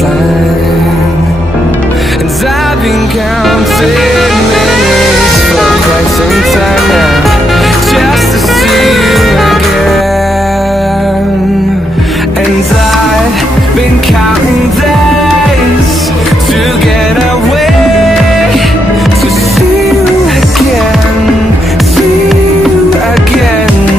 line. And I've been counting minutes for quite some time.